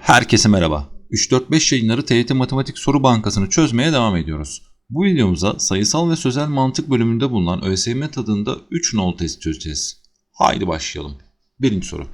Herkese merhaba. 3-4-5 yayınları TYT Matematik Soru Bankası'nı çözmeye devam ediyoruz. Bu videomuza sayısal ve sözel mantık bölümünde bulunan ÖSYM tadında 3 nol test çözeceğiz. Haydi başlayalım. Birinci soru.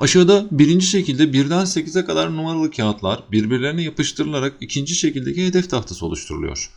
Aşağıda birinci şekilde birden 8'e kadar numaralı kağıtlar birbirlerine yapıştırılarak ikinci şekildeki hedef tahtası oluşturuluyor.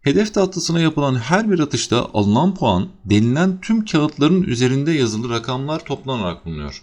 Hedef tahtasına yapılan her bir atışta alınan puan denilen tüm kağıtların üzerinde yazılı rakamlar toplanarak bulunuyor.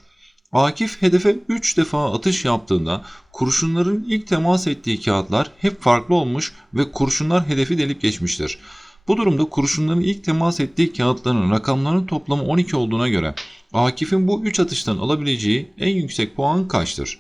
Akif hedefe 3 defa atış yaptığında kurşunların ilk temas ettiği kağıtlar hep farklı olmuş ve kurşunlar hedefi delip geçmiştir. Bu durumda kurşunların ilk temas ettiği kağıtların rakamlarının toplamı 12 olduğuna göre Akif'in bu 3 atıştan alabileceği en yüksek puan kaçtır?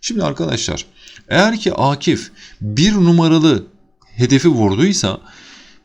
Şimdi arkadaşlar eğer ki Akif bir numaralı hedefi vurduysa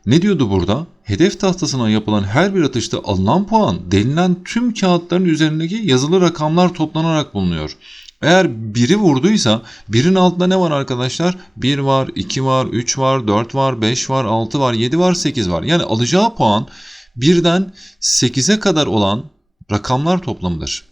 ne diyordu burada? Hedef tahtasına yapılan her bir atışta alınan puan denilen tüm kağıtların üzerindeki yazılı rakamlar toplanarak bulunuyor. Eğer biri vurduysa birin altında ne var arkadaşlar? 1 var, 2 var, 3 var, 4 var, 5 var, 6 var, 7 var, 8 var. Yani alacağı puan birden 8'e kadar olan rakamlar toplamıdır.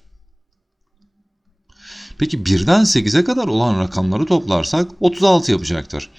Peki birden 8'e kadar olan rakamları toplarsak 36 yapacaktır.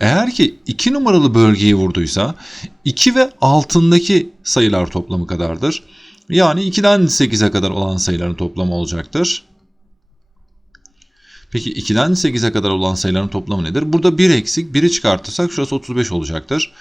Eğer ki 2 numaralı bölgeyi vurduysa 2 ve altındaki sayılar toplamı kadardır. Yani 2'den 8'e kadar olan sayıların toplamı olacaktır. Peki 2'den 8'e kadar olan sayıların toplamı nedir? Burada 1 eksik 1'i çıkartırsak şurası 35 olacaktır.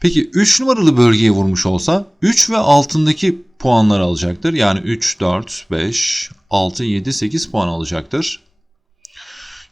Peki 3 numaralı bölgeye vurmuş olsa 3 ve altındaki puanları alacaktır. Yani 3, 4, 5, 6, 7, 8 puan alacaktır.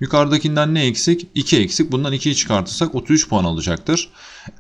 Yukarıdakinden ne eksik? 2 eksik. Bundan 2'yi çıkartırsak 33 puan alacaktır.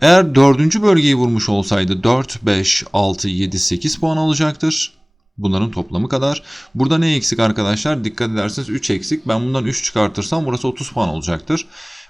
Eğer dördüncü bölgeyi vurmuş olsaydı 4, 5, 6, 7, 8 puan alacaktır. Bunların toplamı kadar. Burada ne eksik arkadaşlar? Dikkat ederseniz 3 eksik. Ben bundan 3 çıkartırsam burası 30 puan olacaktır.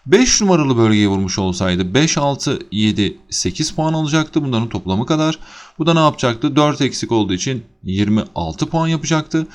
5 numaralı bölgeye vurmuş olsaydı 5, 6, 7, 8 puan alacaktı. Bunların toplamı kadar. Bu da ne yapacaktı? 4 eksik olduğu için 26 puan yapacaktı.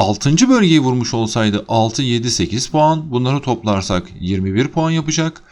6. bölgeyi vurmuş olsaydı 6, 7, 8 puan. Bunları toplarsak 21 puan yapacak.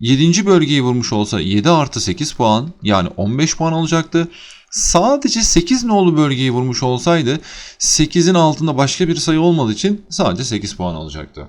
7. bölgeyi vurmuş olsa 7 artı 8 puan yani 15 puan alacaktı. Sadece 8 nolu bölgeyi vurmuş olsaydı 8'in altında başka bir sayı olmadığı için sadece 8 puan alacaktı.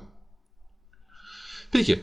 Peki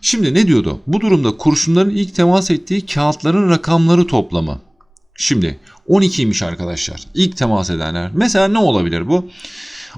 şimdi ne diyordu? Bu durumda kurşunların ilk temas ettiği kağıtların rakamları toplamı. Şimdi 12'ymiş arkadaşlar. İlk temas edenler. Mesela ne olabilir bu?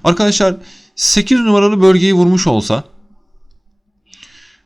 Arkadaşlar 8 numaralı bölgeyi vurmuş olsa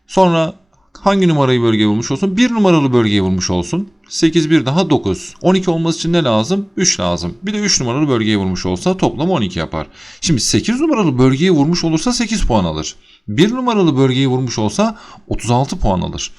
sonra hangi numarayı bölgeye vurmuş olsun? 1 numaralı bölgeye vurmuş olsun. 8 1 daha 9. 12 olması için ne lazım? 3 lazım. Bir de 3 numaralı bölgeye vurmuş olsa toplam 12 yapar. Şimdi 8 numaralı bölgeye vurmuş olursa 8 puan alır. 1 numaralı bölgeye vurmuş olsa 36 puan alır.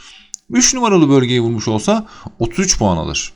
3 numaralı bölgeye vurmuş olsa 33 puan alır.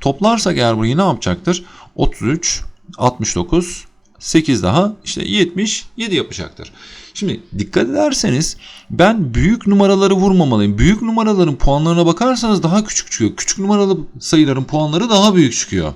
Toplarsak eğer burayı ne yapacaktır? 33, 69, 8 daha işte 77 yapacaktır. Şimdi dikkat ederseniz ben büyük numaraları vurmamalıyım. Büyük numaraların puanlarına bakarsanız daha küçük çıkıyor. Küçük numaralı sayıların puanları daha büyük çıkıyor.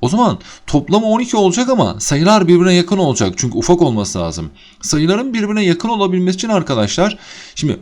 O zaman toplamı 12 olacak ama sayılar birbirine yakın olacak. Çünkü ufak olması lazım. Sayıların birbirine yakın olabilmesi için arkadaşlar şimdi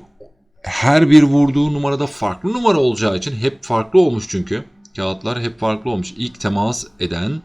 her bir vurduğu numarada farklı numara olacağı için hep farklı olmuş çünkü. Kağıtlar hep farklı olmuş. İlk temas eden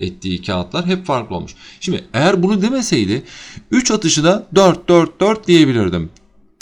ettiği kağıtlar hep farklı olmuş. Şimdi eğer bunu demeseydi 3 atışı da 4 4 4 diyebilirdim.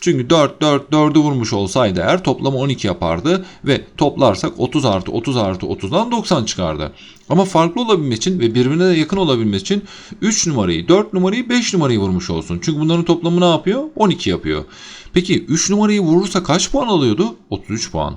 Çünkü 4 4 4'ü vurmuş olsaydı eğer toplamı 12 yapardı ve toplarsak 30 artı 30 artı 30'dan 90 çıkardı. Ama farklı olabilmek için ve birbirine yakın olabilmek için 3 numarayı, 4 numarayı, 5 numarayı vurmuş olsun. Çünkü bunların toplamı ne yapıyor? 12 yapıyor. Peki 3 numarayı vurursa kaç puan alıyordu? 33 puan.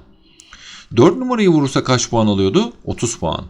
4 numarayı vurursa kaç puan alıyordu? 30 puan.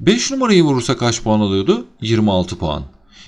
5 numarayı vurursa kaç puan alıyordu? 26 puan.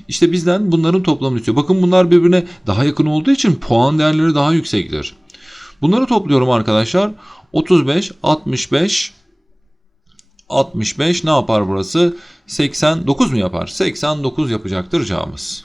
İşte bizden bunların toplamını istiyor. Bakın bunlar birbirine daha yakın olduğu için puan değerleri daha yüksektir. Bunları topluyorum arkadaşlar. 35, 65, 65 ne yapar burası? 89 mu yapar? 89 yapacaktır cevabımız.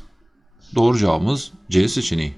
Doğru cevabımız C seçeneği.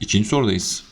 İkinci sorudayız.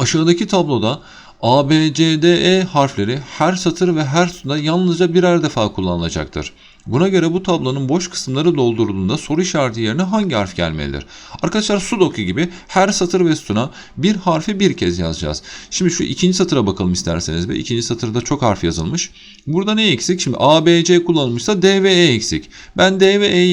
Aşağıdaki tabloda A, B, C, D, E harfleri her satır ve her sütunda yalnızca birer defa kullanılacaktır. Buna göre bu tablonun boş kısımları doldurulduğunda soru işareti yerine hangi harf gelmelidir? Arkadaşlar sudoku gibi her satır ve sütuna bir harfi bir kez yazacağız. Şimdi şu ikinci satıra bakalım isterseniz ve ikinci satırda çok harf yazılmış. Burada ne eksik? Şimdi A, B, C kullanılmışsa D ve E eksik. Ben D ve E'yi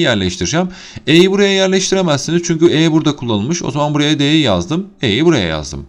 yerleştireceğim. E'yi buraya yerleştiremezsiniz çünkü E burada kullanılmış. O zaman buraya D'yi yazdım. E'yi buraya yazdım.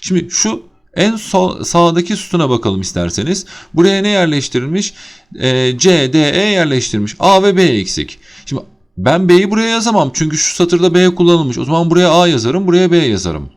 Şimdi şu en sol, sağdaki sütuna bakalım isterseniz. Buraya ne yerleştirilmiş? Ee, C, D, E yerleştirilmiş. A ve B eksik. Şimdi ben B'yi buraya yazamam. Çünkü şu satırda B kullanılmış. O zaman buraya A yazarım, buraya B yazarım.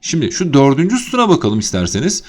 Şimdi şu dördüncü sütuna bakalım isterseniz.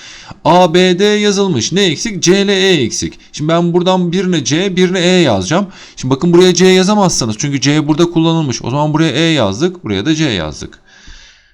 A, B, D yazılmış. Ne eksik? C ile E eksik. Şimdi ben buradan birine C, birine E yazacağım. Şimdi bakın buraya C yazamazsınız. Çünkü C burada kullanılmış. O zaman buraya E yazdık. Buraya da C yazdık.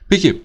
Peki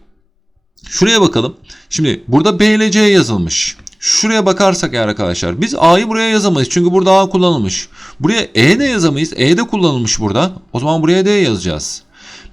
Şuraya bakalım. Şimdi burada B ile C yazılmış. Şuraya bakarsak eğer arkadaşlar biz A'yı buraya yazamayız. Çünkü burada A kullanılmış. Buraya E de yazamayız. E de kullanılmış burada. O zaman buraya D yazacağız.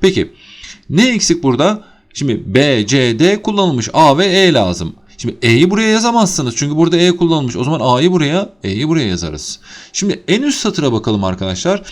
Peki ne eksik burada? Şimdi B, C, D kullanılmış. A ve E lazım. Şimdi E'yi buraya yazamazsınız. Çünkü burada E kullanılmış. O zaman A'yı buraya, E'yi buraya yazarız. Şimdi en üst satıra bakalım arkadaşlar.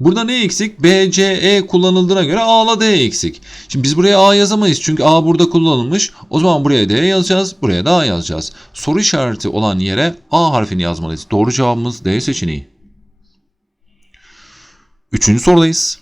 Burada ne eksik? B, C, E kullanıldığına göre A ile D eksik. Şimdi biz buraya A yazamayız çünkü A burada kullanılmış. O zaman buraya D yazacağız, buraya da A yazacağız. Soru işareti olan yere A harfini yazmalıyız. Doğru cevabımız D seçeneği. Üçüncü sorudayız.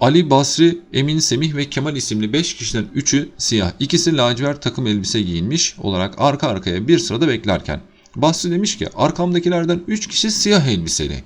Ali, Basri, Emin, Semih ve Kemal isimli 5 kişiden 3'ü siyah, ikisi lacivert takım elbise giyinmiş olarak arka arkaya bir sırada beklerken Basri demiş ki arkamdakilerden 3 kişi siyah elbiseli.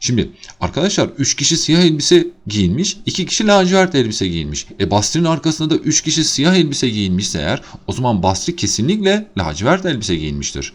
Şimdi arkadaşlar 3 kişi siyah elbise giyinmiş, 2 kişi lacivert elbise giyinmiş. E Basri'nin arkasında da 3 kişi siyah elbise giyinmişse eğer o zaman Basri kesinlikle lacivert elbise giyinmiştir.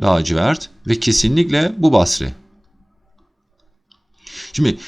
Lacivert ve kesinlikle bu Basri. Şimdi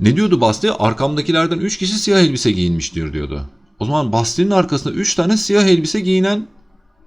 ne diyordu Basri? Arkamdakilerden 3 kişi siyah elbise giyinmiştir diyordu. O zaman Basri'nin arkasında 3 tane siyah elbise giyinen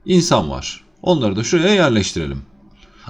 insan var. Onları da şuraya yerleştirelim.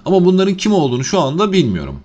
Ama bunların kim olduğunu şu anda bilmiyorum.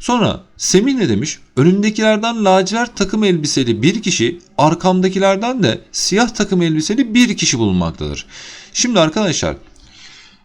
Sonra Semih ne demiş? Önündekilerden lacivert takım elbiseli bir kişi, arkamdakilerden de siyah takım elbiseli bir kişi bulunmaktadır. Şimdi arkadaşlar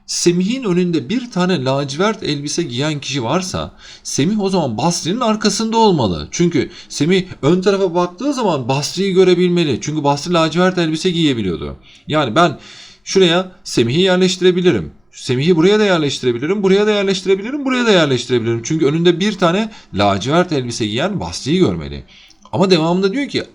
Semih'in önünde bir tane lacivert elbise giyen kişi varsa Semih o zaman Basri'nin arkasında olmalı. Çünkü Semih ön tarafa baktığı zaman Basri'yi görebilmeli. Çünkü Basri lacivert elbise giyebiliyordu. Yani ben şuraya Semih'i yerleştirebilirim. Semih'i buraya da yerleştirebilirim, buraya da yerleştirebilirim, buraya da yerleştirebilirim. Çünkü önünde bir tane lacivert elbise giyen Basri'yi görmeli. Ama devamında diyor ki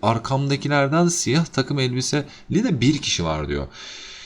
arkamdakilerden siyah takım elbiseli de bir kişi var diyor.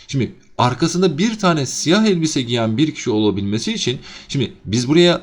Şimdi arkasında bir tane siyah elbise giyen bir kişi olabilmesi için şimdi biz buraya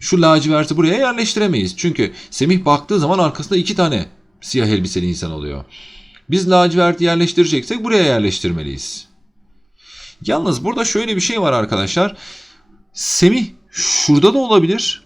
şu laciverti buraya yerleştiremeyiz. Çünkü Semih baktığı zaman arkasında iki tane siyah elbiseli insan oluyor. Biz laciverti yerleştireceksek buraya yerleştirmeliyiz. Yalnız burada şöyle bir şey var arkadaşlar. Semih şurada da olabilir.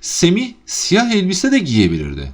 Semih siyah elbise de giyebilirdi.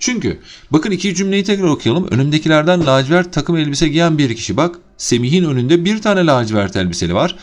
Çünkü bakın iki cümleyi tekrar okuyalım. Önümdekilerden lacivert takım elbise giyen bir kişi. Bak Semih'in önünde bir tane lacivert elbiseli var.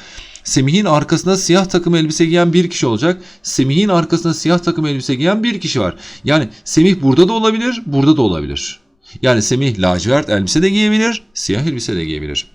Semih'in arkasında siyah takım elbise giyen bir kişi olacak. Semih'in arkasında siyah takım elbise giyen bir kişi var. Yani Semih burada da olabilir, burada da olabilir. Yani Semih lacivert elbise de giyebilir, siyah elbise de giyebilir.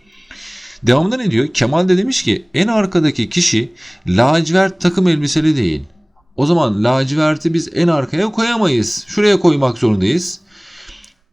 Devamında ne diyor? Kemal de demiş ki en arkadaki kişi lacivert takım elbiseli değil. O zaman laciverti biz en arkaya koyamayız. Şuraya koymak zorundayız.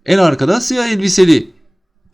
En arkada siyah elbiseli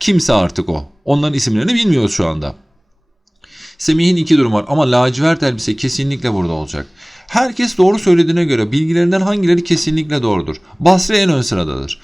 kimse artık o. Onların isimlerini bilmiyoruz şu anda. Semih'in iki durum var ama lacivert elbise kesinlikle burada olacak. Herkes doğru söylediğine göre bilgilerinden hangileri kesinlikle doğrudur? Basri en ön sıradadır.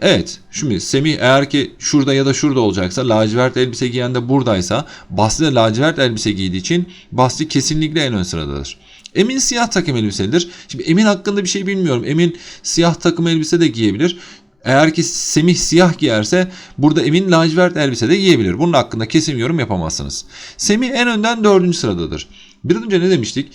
Evet şimdi Semih eğer ki şurada ya da şurada olacaksa lacivert elbise giyen de buradaysa Basri de lacivert elbise giydiği için Basri kesinlikle en ön sıradadır. Emin siyah takım elbiselidir. Şimdi Emin hakkında bir şey bilmiyorum. Emin siyah takım elbise de giyebilir. Eğer ki Semih siyah giyerse burada Emin lacivert elbise de giyebilir. Bunun hakkında kesin yorum yapamazsınız. Semih en önden dördüncü sıradadır. Bir önce ne demiştik?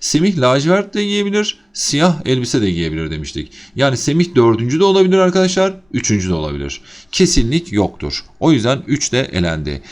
Semih lacivert de giyebilir, siyah elbise de giyebilir demiştik. Yani Semih dördüncü de olabilir arkadaşlar, üçüncü de olabilir. Kesinlik yoktur. O yüzden 3 de elendi.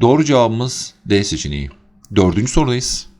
Doğru cevabımız D seçeneği. Dördüncü sorudayız.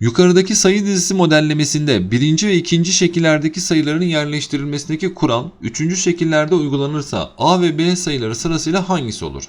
Yukarıdaki sayı dizisi modellemesinde birinci ve ikinci şekillerdeki sayıların yerleştirilmesindeki kural üçüncü şekillerde uygulanırsa A ve B sayıları sırasıyla hangisi olur?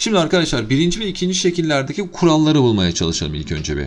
Şimdi arkadaşlar birinci ve ikinci şekillerdeki kuralları bulmaya çalışalım ilk önce bir.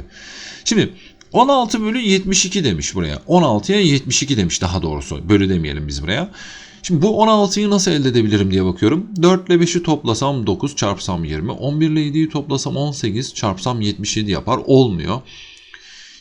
Şimdi 16 bölü 72 demiş buraya. 16'ya 72 demiş daha doğrusu. Bölü demeyelim biz buraya. Şimdi bu 16'yı nasıl elde edebilirim diye bakıyorum. 4 ile 5'i toplasam 9 çarpsam 20. 11 ile 7'yi toplasam 18 çarpsam 77 yapar. Olmuyor.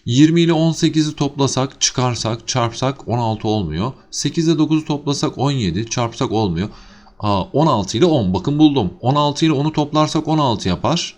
20 ile 18'i toplasak, çıkarsak, çarpsak 16 olmuyor. 8 ile 9'u toplasak 17, çarpsak olmuyor. Aa, 16 ile 10 bakın buldum. 16 ile 10'u toplarsak 16 yapar.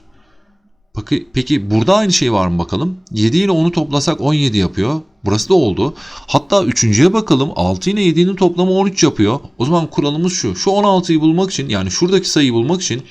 Peki, peki burada aynı şey var mı bakalım? 7 ile 10'u toplasak 17 yapıyor. Burası da oldu. Hatta üçüncüye bakalım. 6 ile 7'nin toplamı 13 yapıyor. O zaman kuralımız şu. Şu 16'yı bulmak için yani şuradaki sayıyı bulmak için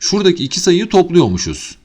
şuradaki iki sayıyı topluyormuşuz.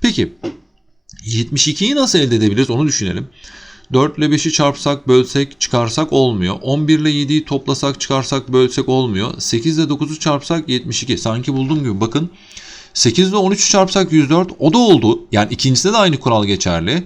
Peki 72'yi nasıl elde edebiliriz onu düşünelim. 4 ile 5'i çarpsak, bölsek, çıkarsak olmuyor. 11 ile 7'yi toplasak, çıkarsak, bölsek olmuyor. 8 ile 9'u çarpsak 72. Sanki buldum gibi bakın. 8 ile 13'ü çarpsak 104. O da oldu. Yani ikincisinde de aynı kural geçerli.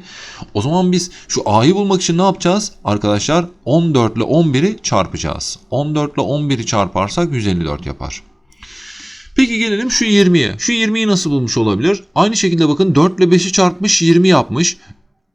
O zaman biz şu A'yı bulmak için ne yapacağız? Arkadaşlar 14 ile 11'i çarpacağız. 14 ile 11'i çarparsak 154 yapar. Peki gelelim şu 20'ye. Şu 20'yi nasıl bulmuş olabilir? Aynı şekilde bakın 4 ile 5'i çarpmış 20 yapmış.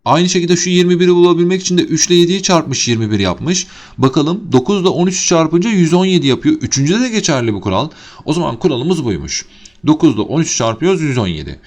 Aynı şekilde şu 21'i bulabilmek için de 3 ile 7'yi çarpmış 21 yapmış. Bakalım 9 ile 13'ü çarpınca 117 yapıyor. Üçüncüde de geçerli bu kural. O zaman kuralımız buymuş. 9 ile 13 çarpıyoruz 117.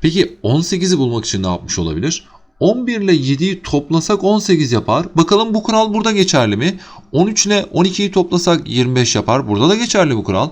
Peki 18'i bulmak için ne yapmış olabilir? 11 ile 7'yi toplasak 18 yapar. Bakalım bu kural burada geçerli mi? 13 ile 12'yi toplasak 25 yapar. Burada da geçerli bu kural.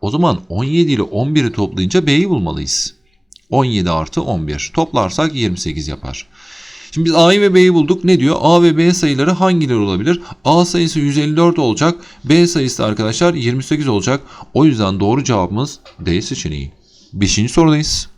O zaman 17 ile 11'i toplayınca B'yi bulmalıyız. 17 artı 11. Toplarsak 28 yapar. Şimdi biz A'yı ve B'yi bulduk. Ne diyor? A ve B sayıları hangileri olabilir? A sayısı 154 olacak. B sayısı arkadaşlar 28 olacak. O yüzden doğru cevabımız D seçeneği. Beşinci sorudayız.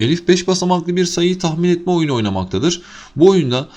Elif 5 basamaklı bir sayıyı tahmin etme oyunu oynamaktadır. Bu oyunda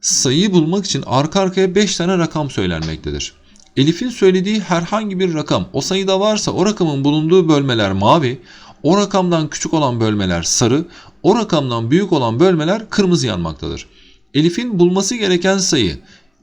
sayıyı bulmak için arka arkaya 5 tane rakam söylenmektedir. Elif'in söylediği herhangi bir rakam o sayıda varsa o rakamın bulunduğu bölmeler mavi, o rakamdan küçük olan bölmeler sarı, o rakamdan büyük olan bölmeler kırmızı yanmaktadır. Elif'in bulması gereken sayı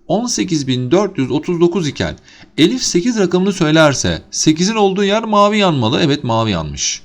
18439 iken Elif 8 rakamını söylerse 8'in olduğu yer mavi yanmalı. Evet mavi yanmış.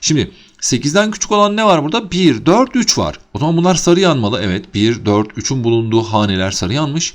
Şimdi 8'den küçük olan ne var burada? 1, 4, 3 var. O zaman bunlar sarı yanmalı. Evet 1, 4, 3'ün bulunduğu haneler sarı yanmış.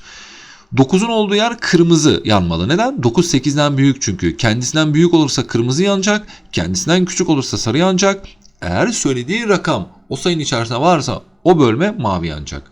9'un olduğu yer kırmızı yanmalı. Neden? 9 8'den büyük çünkü. Kendisinden büyük olursa kırmızı yanacak. Kendisinden küçük olursa sarı yanacak. Eğer söylediği rakam o sayının içerisinde varsa o bölme mavi yanacak.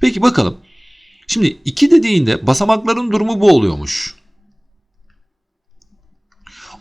Peki bakalım. Şimdi 2 dediğinde basamakların durumu bu oluyormuş.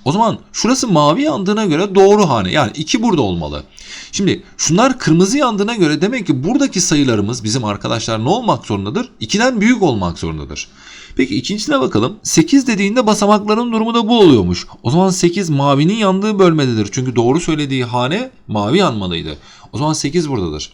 O zaman şurası mavi yandığına göre doğru hane. Yani 2 burada olmalı. Şimdi şunlar kırmızı yandığına göre demek ki buradaki sayılarımız bizim arkadaşlar ne olmak zorundadır? 2'den büyük olmak zorundadır. Peki ikincisine bakalım. 8 dediğinde basamakların durumu da bu oluyormuş. O zaman 8 mavinin yandığı bölmededir. Çünkü doğru söylediği hane mavi yanmalıydı. O zaman 8 buradadır.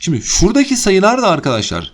Şimdi şuradaki sayılar da arkadaşlar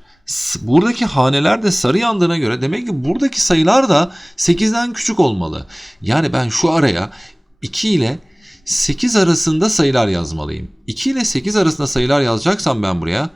buradaki haneler de sarı yandığına göre demek ki buradaki sayılar da 8'den küçük olmalı. Yani ben şu araya 2 ile 8 arasında sayılar yazmalıyım. 2 ile 8 arasında sayılar yazacaksam ben buraya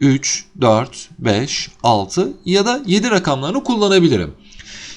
3, 4, 5, 6 ya da 7 rakamlarını kullanabilirim.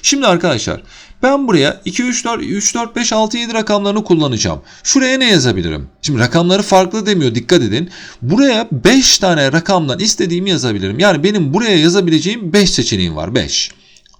Şimdi arkadaşlar ben buraya 2, 3, 4, 3, 4, 5, 6, 7 rakamlarını kullanacağım. Şuraya ne yazabilirim? Şimdi rakamları farklı demiyor dikkat edin. Buraya 5 tane rakamdan istediğimi yazabilirim. Yani benim buraya yazabileceğim 5 seçeneğim var 5.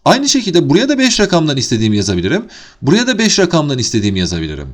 Aynı şekilde buraya da 5 rakamdan istediğimi yazabilirim. Buraya da 5 rakamdan istediğimi yazabilirim.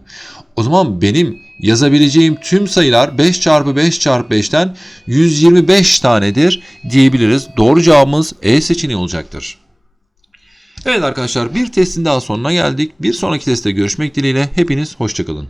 O zaman benim yazabileceğim tüm sayılar 5 çarpı 5 çarpı 5'ten 125 tanedir diyebiliriz. Doğru cevabımız E seçeneği olacaktır. Evet arkadaşlar bir testin daha sonuna geldik. Bir sonraki testte görüşmek dileğiyle hepiniz hoşçakalın.